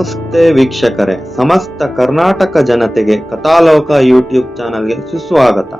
ನಮಸ್ತೆ ವೀಕ್ಷಕರೇ. ಸಮಸ್ತ ಕರ್ನಾಟಕ ಜನತೆಗೆ ಕಥಾಲೋಕ ಯೂಟ್ಯೂಬ್ ಚಾನಲ್ಗೆ ಸುಸ್ವಾಗತ.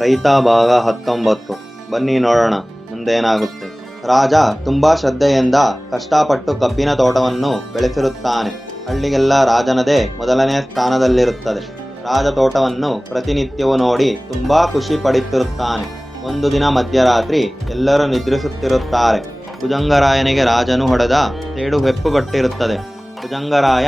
ರೈತ ಭಾಗ ಹತ್ತೊಂಬತ್ತು. ಬನ್ನಿ ನೋಡೋಣ, ಮುಂದೇನಾಗುತ್ತೆ. ರಾಜ ತುಂಬಾ ಶ್ರದ್ಧೆಯಿಂದ ಕಷ್ಟಪಟ್ಟು ಕಬ್ಬಿನ ತೋಟವನ್ನು ಬೆಳೆಸಿರುತ್ತಾನೆ. ಹಳ್ಳಿಗೆಲ್ಲ ರಾಜನದೇ ಮೊದಲನೇ ಸ್ಥಾನದಲ್ಲಿರುತ್ತದೆ. ರಾಜ ತೋಟವನ್ನು ಪ್ರತಿನಿತ್ಯವೂ ನೋಡಿ ತುಂಬಾ ಖುಷಿ ಪಡುತ್ತಿರುತ್ತಾನೆ. ಒಂದು ದಿನ ಮಧ್ಯರಾತ್ರಿ ಎಲ್ಲರೂ ನಿದ್ರಿಸುತ್ತಿರುತ್ತಾರೆ. ಭುಜಂಗರಾಯನಿಗೆ ರಾಜನು ಹೊಡೆದ ಸೇಡು ಹೆಪ್ಪುಗಟ್ಟಿರುತ್ತದೆ. ಭುಜಂಗರಾಯ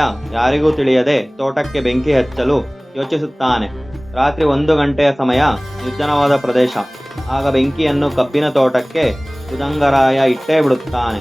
ಯಾರಿಗೂ ತಿಳಿಯದೆ ತೋಟಕ್ಕೆ ಬೆಂಕಿ ಹಚ್ಚಲು ಯೋಚಿಸುತ್ತಾನೆ. ರಾತ್ರಿ ಒಂದು ಗಂಟೆಯ ಸಮಯ, ನಿರ್ಜನವಾದ ಪ್ರದೇಶ. ಆಗ ಬೆಂಕಿಯನ್ನು ಕಬ್ಬಿನ ತೋಟಕ್ಕೆ ಭುಜಂಗರಾಯ ಇಟ್ಟೇ ಬಿಡುತ್ತಾನೆ.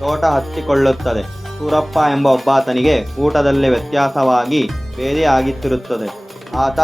ತೋಟ ಹತ್ತಿಕೊಳ್ಳುತ್ತದೆ. ಸೂರಪ್ಪ ಎಂಬ ಒಬ್ಬಾತನಿಗೆ ಊಟದಲ್ಲಿ ವ್ಯತ್ಯಾಸವಾಗಿ ಬೇರೆ ಆಗಿತ್ತಿರುತ್ತದೆ. ಆತ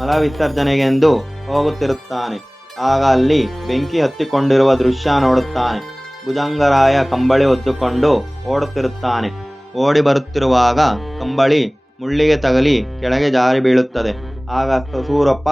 ಮಲವಿಸರ್ಜನೆಗೆಂದು ಹೋಗುತ್ತಿರುತ್ತಾನೆ. ಆಗ ಅಲ್ಲಿ ಬೆಂಕಿ ಹತ್ತಿಕೊಂಡಿರುವ ದೃಶ್ಯ ನೋಡುತ್ತಾನೆ. ಭುಜಂಗರಾಯ ಕಂಬಳಿ ಹೊದ್ದುಕೊಂಡು ಓಡುತ್ತಿರುತ್ತಾನೆ. ಓಡಿ ಬರುತ್ತಿರುವಾಗ ಕಂಬಳಿ ಮುಳ್ಳಿಗೆ ತಗಲಿ ಕೆಳಗೆ ಜಾರಿ ಬೀಳುತ್ತದೆ. ಆಗ ಸೂರಪ್ಪ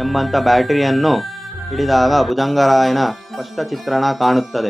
ಎಂಬಂತ ಬ್ಯಾಟರಿಯನ್ನು ಹಿಡಿದಾಗ ಭುಜಂಗರಾಯನ ಸ್ಪಷ್ಟ ಚಿತ್ರಣ ಕಾಣುತ್ತದೆ.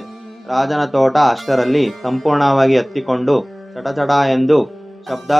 ರಾಜನ ತೋಟ ಅಷ್ಟರಲ್ಲಿ ಸಂಪೂರ್ಣವಾಗಿ ಹತ್ತಿಕೊಂಡು ಚಟಚಟ ಎಂದು ಶಬ್ದ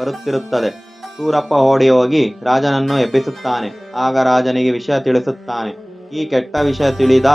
ಬರುತ್ತಿರುತ್ತದೆ. ಸೂರಪ್ಪ ಓಡಿ ಹೋಗಿ ರಾಜನನ್ನು ಎಬ್ಬಿಸುತ್ತಾನೆ. ಆಗ ರಾಜನಿಗೆ ವಿಷಯ ತಿಳಿಸುತ್ತಾನೆ. ಈ ಕೆಟ್ಟ ವಿಷಯ ತಿಳಿದ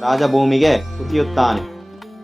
ರಾಜಭೂಮಿಗೆ ಕುಸಿಯುತ್ತಾನೆ.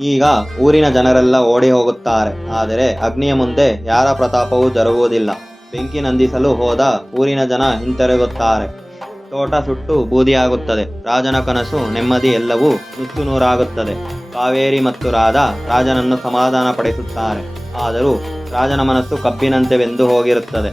ಈಗ ಊರಿನ ಜನರೆಲ್ಲ ಓಡಿ ಹೋಗುತ್ತಾರೆ. ಆದರೆ ಅಗ್ನಿಯ ಮುಂದೆ ಯಾರ ಪ್ರತಾಪವೂ ಜರುಗುವುದಿಲ್ಲ. ಬೆಂಕಿ ನಂದಿಸಲು ಹೋದ ಊರಿನ ಜನ ಹಿಂತಿರುಗುತ್ತಾರೆ. ತೋಟ ಸುಟ್ಟು ಬೂದಿಯಾಗುತ್ತದೆ. ರಾಜನ ಕನಸು, ನೆಮ್ಮದಿ ಎಲ್ಲವೂ ನುಚ್ಚು ನೂರಾಗುತ್ತದೆ ಕಾವೇರಿ ಮತ್ತು ರಾಧ ರಾಜನನ್ನು ಸಮಾಧಾನ ಪಡಿಸುತ್ತಾರೆ ಆದರೂ ರಾಜನ ಮನಸ್ಸು ಕಬ್ಬಿನಂತೆ ಬೆಂದು ಹೋಗಿರುತ್ತದೆ.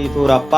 ಈ ಸೂರಪ್ಪ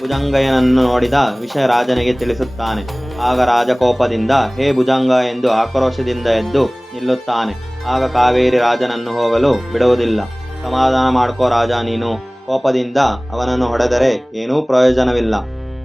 ಭುಜಂಗಯ್ಯನನ್ನು ನೋಡಿದ ವಿಷಯ ರಾಜನಿಗೆ ತಿಳಿಸುತ್ತಾನೆ. ಆಗ ರಾಜಕೋಪದಿಂದ ಹೇ ಭುಜಂಗ ಎಂದು ಆಕ್ರೋಶದಿಂದ ಎದ್ದು ನಿಲ್ಲುತ್ತಾನೆ. ಆಗ ಕಾವೇರಿ ರಾಜನನ್ನು ಹೋಗಲು ಬಿಡುವುದಿಲ್ಲ. ಸಮಾಧಾನ ಮಾಡ್ಕೋ ರಾಜ ನೀನು. ಕೋಪದಿಂದ ಅವನನ್ನು ಹೊಡೆದರೆ ಏನೂ ಪ್ರಯೋಜನವಿಲ್ಲ.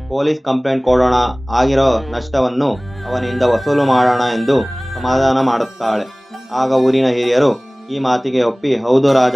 ಪೊಲೀಸ್ ಕಂಪ್ಲೇಂಟ್ ಕೊಡೋಣ ಆಗಿರೋ ನಷ್ಟವನ್ನು ಅವನಿಂದ ವಸೂಲು ಮಾಡೋಣ ಎಂದು ಸಮಾಧಾನ ಮಾಡುತ್ತಾಳೆ. ಆಗ ಊರಿನ ಹಿರಿಯರು ಈ ಮಾತಿಗೆ ಒಪ್ಪಿ, ಹೌದು ರಾಜ,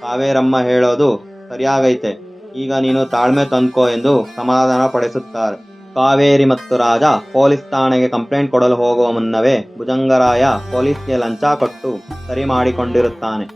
ಕಾವೇರಮ್ಮ ಹೇಳೋದು ಸರಿಯಾಗೈತೆ. ಈಗ ನೀನು ತಾಳ್ಮೆ ತಂದ್ಕೋ ಎಂದು ಸಮಾಧಾನ ಪಡಿಸುತ್ತಾರೆ. ಕಾವೇರಿ ಮತ್ತು ರಾಜ ಪೊಲೀಸ್ ಠಾಣೆಗೆ ಕಂಪ್ಲೇಂಟ್ ಕೊಡಲು ಹೋಗುವ ಮುನ್ನವೇ ಭುಜಂಗರಾಯ ಪೊಲೀಸ್ಗೆ ಲಂಚ ಕೊಟ್ಟು ಸರಿ ಮಾಡಿಕೊಂಡಿರುತ್ತಾನೆ.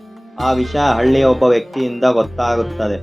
ಆ ವಿಷಯ ಹಳ್ಳಿಯ ಒಬ್ಬ ವ್ಯಕ್ತಿಯಿಂದ ಗೊತ್ತಾಗುತ್ತದೆ.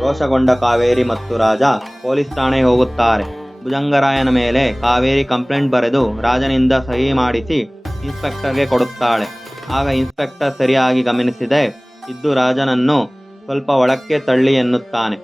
ರೋಷಗೊಂಡ ಕಾವೇರಿ ಮತ್ತು ರಾಜ ಪೊಲೀಸ್ ಠಾಣೆಗೆ ಹೋಗುತ್ತಾರೆ. ಭುಜಂಗರಾಯನ ಮೇಲೆ ಕಾವೇರಿ ಕಂಪ್ಲೇಂಟ್ ಬರೆದು ರಾಜನಿಂದ ಸಹಿ ಮಾಡಿಸಿ ಇನ್ಸ್ಪೆಕ್ಟರ್ಗೆ ಕೊಡುತ್ತಾಳೆ. ಆಗ ಇನ್ಸ್ಪೆಕ್ಟರ್ ಸರಿಯಾಗಿ ಗಮನಿಸಿದೆ. ಇದ್ದು ರಾಜನನ್ನು ಸ್ವಲ್ಪ ಒಳಕ್ಕೆ ತಳ್ಳಿ ಎನ್ನುತ್ತಾನೆ.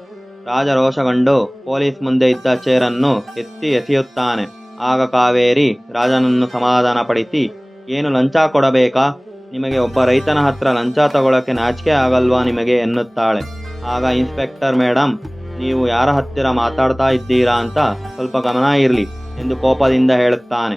ರಾಜ ರೋಷಗೊಂಡು ಪೊಲೀಸ್ ಮುಂದೆ ಇದ್ದ ಚೇರನ್ನು ಎತ್ತಿ ಎಸೆಯುತ್ತಾನೆ. ಆಗ ಕಾವೇರಿ ರಾಜನನ್ನು ಸಮಾಧಾನಪಡಿಸಿ, ಏನು ಲಂಚ ಕೊಡಬೇಕಾ? ನಿಮಗೆ ಒಬ್ಬ ರೈತನ ಹತ್ರ ಲಂಚ ತಗೊಳಕ್ಕೆ ನಾಚಿಕೆ ಆಗಲ್ವಾ ನಿಮಗೆ? ಎನ್ನುತ್ತಾಳೆ. ಆಗ ಇನ್ಸ್ಪೆಕ್ಟರ್ ಮೇಡಮ್ ನೀವು ಯಾರ ಹತ್ತಿರ ಮಾತಾಡ್ತಾ ಇದ್ದೀರಾ ಅಂತ ಸ್ವಲ್ಪ ಗಮನ ಇರಲಿ ಎಂದು ಕೋಪದಿಂದ ಹೇಳುತ್ತಾನೆ.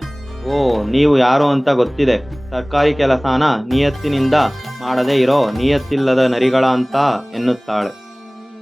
ಓ, ನೀವು ಯಾರು ಅಂತ ಗೊತ್ತಿದೆ. ಸರ್ಕಾರಿ ಕೆಲಸನ ನಿಯತ್ತಿನಿಂದ ಮಾಡದೇ ಇರೋ ನಿಯತ್ತಿಲ್ಲದ ನರಿಗಳ ಅಂತ ಎನ್ನುತ್ತಾಳೆ.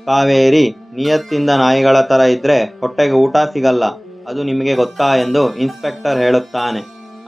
ಕಾವೇರಿ, ನಿಯತ್ತಿಂದ ನಾಯಿಗಳ ತರ ಇದ್ರೆ ಹೊಟ್ಟೆಗೆ ಊಟ ಸಿಗಲ್ಲ. ಅದು ನಿಮಗೆ ಗೊತ್ತಾ ಎಂದು ಇನ್ಸ್ಪೆಕ್ಟರ್ ಹೇಳುತ್ತಾನೆ.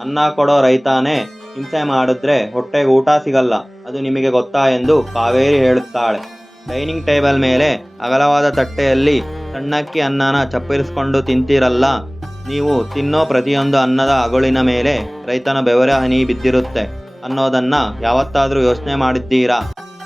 ಅನ್ನ ಕೊಡೋ ರೈತಾನೆ ಹಿಂಸೆ ಮಾಡಿದ್ರೆ ಹೊಟ್ಟೆಗೆ ಊಟ ಸಿಗಲ್ಲ. ಅದು ನಿಮಗೆ ಗೊತ್ತಾ ಎಂದು ಕಾವೇರಿ ಹೇಳುತ್ತಾಳೆ. ಡೈನಿಂಗ್ ಟೇಬಲ್ ಮೇಲೆ ಅಗಲವಾದ ತಟ್ಟೆಯಲ್ಲಿ ಸಣ್ಣಕ್ಕಿ ಅನ್ನನ ಚಪ್ಪರಿಸ್ಕೊಂಡು ತಿಂತೀರಲ್ಲ? ನೀವು ತಿನ್ನೋ ಪ್ರತಿಯೊಂದು ಅನ್ನದ ಅಗುಳಿನ ಮೇಲೆ ರೈತನ ಬೆವರ ಹನಿ ಬಿದ್ದಿರುತ್ತೆ. ಅನ್ನೋದನ್ನ ಯಾವತ್ತಾದ್ರೂ ಯೋಚನೆ ಮಾಡಿದ್ದೀರಾ?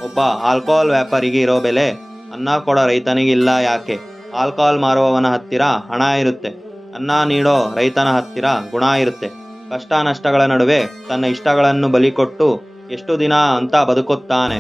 ಒಬ್ಬ ಆಲ್ಕೋಹಾಲ್ ವ್ಯಾಪಾರಿಗೆ ಇರೋ ಬೆಲೆ ಅನ್ನ ಕೊಡೋ ರೈತನಿಗಿಲ್ಲ ಯಾಕೆ? ಆಲ್ಕೋಹಾಲ್ ಮಾರುವವನ ಹತ್ತಿರ ಹಣ ಇರುತ್ತೆ. ಅನ್ನ ನೀಡೋ ರೈತನ ಹತ್ತಿರ ಗುಣ ಇರುತ್ತೆ. ಕಷ್ಟ ನಷ್ಟಗಳ ನಡುವೆ ತನ್ನ ಇಷ್ಟಗಳನ್ನು ಬಲಿಕೊಟ್ಟು ಎಷ್ಟು ದಿನ ಅಂತ ಬದುಕುತ್ತಾನೆ.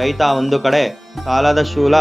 ರೈತ ಒಂದು ಕಡೆ ಸಾಲದ ಶೂಲ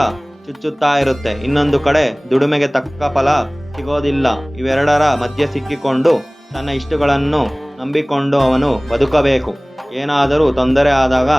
ಚುಚ್ಚುತ್ತಾ ಇರುತ್ತೆ, ಇನ್ನೊಂದು ಕಡೆ ದುಡಿಮೆಗೆ ತಕ್ಕ ಫಲ ಸಿಗೋದಿಲ್ಲ. ಇವೆರಡರ ಮಧ್ಯೆ ಸಿಕ್ಕಿಕೊಂಡು ತನ್ನ ಇಷ್ಟಗಳನ್ನು ನಂಬಿಕೊಂಡು ಅವನು ಬದುಕಬೇಕು. ಏನಾದರೂ ತೊಂದರೆ ಆದಾಗ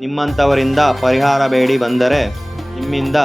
ನಿಮ್ಮಂಥವರಿಂದ ಪರಿಹಾರ ಬೇಡಿ ಬಂದರೆ ನಿಮ್ಮಿಂದ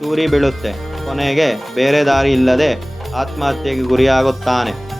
ಚೂರಿ ಬೀಳುತ್ತೆ. ಕೊನೆಗೆ ಬೇರೆ ದಾರಿ ಇಲ್ಲದೆ ಆತ್ಮಹತ್ಯೆಗೆ ಗುರಿಯಾಗುತ್ತಾನೆ.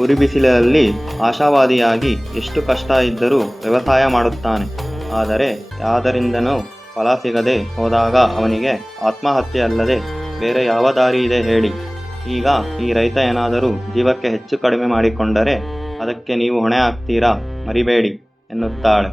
ಉರಿ ಬಿಸಿಲಲ್ಲಿ ಆಶಾವಾದಿಯಾಗಿ ಎಷ್ಟು ಕಷ್ಟ ಇದ್ದರೂ ವ್ಯವಸಾಯ ಮಾಡುತ್ತಾನೆ. ಆದರೆ ಯಾವುದರಿಂದನೂ ಫಲ ಸಿಗದೆ ಹೋದಾಗ ಅವನಿಗೆ ಆತ್ಮಹತ್ಯೆ ಅಲ್ಲದೆ ಬೇರೆ ಯಾವ ದಾರಿ ಇದೆ ಹೇಳಿ. ಈಗ ಈ ರೈತ ಏನಾದರೂ ಜೀವಕ್ಕೆ ಹೆಚ್ಚು ಕಡಿಮೆ ಮಾಡಿಕೊಂಡರೆ ಅದಕ್ಕೆ ನೀವು ಹೊಣೆ ಆಗ್ತೀರಾ ಮರಿಬೇಡಿ. ಎನ್ನುತ್ತಾಳೆ.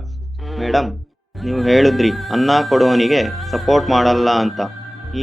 ಮೇಡಮ್ ನೀವು ಹೇಳಿದ್ರಿ, ಅನ್ನ ಕೊಡುವವನಿಗೆ ಸಪೋರ್ಟ್ ಮಾಡಲ್ಲ ಅಂತ.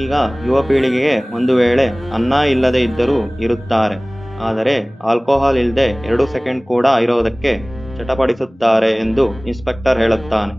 ಈಗ ಯುವ ಪೀಳಿಗೆಗೆ ಒಂದು ವೇಳೆ ಅನ್ನ ಇಲ್ಲದೆ ಇದ್ದರೂ ಇರುತ್ತಾರೆ. ಆದರೆ ಆಲ್ಕೋಹಾಲ್ ಇಲ್ಲದೆ ಎರಡು ಸೆಕೆಂಡ್ ಕೂಡ ಇರೋದಕ್ಕೆ ಚಟಪಡಿಸುತ್ತಾರೆ ಎಂದು ಇನ್ಸ್ಪೆಕ್ಟರ್ ಹೇಳುತ್ತಾನೆ.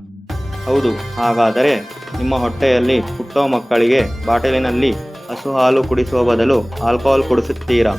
ಹೌದು, ಹಾಗಾದರೆ ನಿಮ್ಮ ಹೊಟ್ಟೆಯಲ್ಲಿ ಹುಟ್ಟೋ ಮಕ್ಕಳಿಗೆ ಬಾಟಲಿನಲ್ಲಿ ಹಸು ಹಾಲು ಕುಡಿಸುವ ಬದಲು ಆಲ್ಕೋಹಾಲ್ ಕುಡಿಸುತ್ತೀರಾ?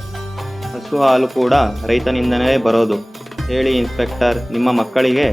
ಹಸು ಹಾಲು ಕೂಡ ರೈತನಿಂದನೇ ಬರೋದು. ಹೇಳಿ ಇನ್ಸ್ಪೆಕ್ಟರ್ ನಿಮ್ಮ ಮಕ್ಕಳಿಗೆ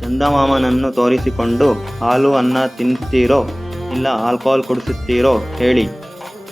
ಚಂದಮಾಮನನ್ನು ತೋರಿಸಿಕೊಂಡು ಹಾಲು ಅನ್ನ ತಿನ್ನುತ್ತೀರೋ ಇಲ್ಲ ಆಲ್ಕೋಹಾಲ್ ಕುಡಿಸುತ್ತೀರೋ ಹೇಳಿ.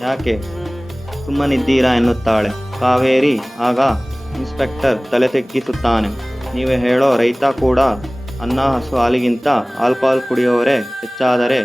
ಯಾಕೆ? ಸುಮ್ಮನಿದ್ದೀರಾ ಎನ್ನುತ್ತಾಳೆ. ಕಾವೇರಿ ಆಗ ಇನ್ಸ್ಪೆಕ್ಟರ್ ತಲೆ ತೆಕ್ಕಿಸುತ್ತಾನೆ ನೀವು ಹೇಳೋ ರೈತ ಕೂಡ ಅನ್ನ ಹಸು ಹಾಲಿಗಿಂತ ಆಲ್ಕೋಹಾಲ್ ಕುಡಿಯೋರೆ ಹೆಚ್ಚಾದರೆ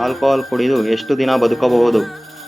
ಆಲ್ಕೋಹಾಲ್ ಕುಡಿದು ಎಷ್ಟು ದಿನ ಬದುಕಬಹುದು?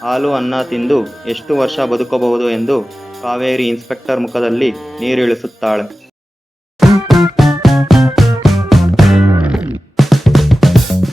ಹಾಲು ಅನ್ನ ತಿಂದು ಎಷ್ಟು ವರ್ಷ ಬದುಕಬಹುದು ಎಂದು ಕಾವೇರಿ ಇನ್ಸ್ಪೆಕ್ಟರ್ ಮುಖದಲ್ಲಿ ನೀರಿಳಿಸುತ್ತಾಳೆ.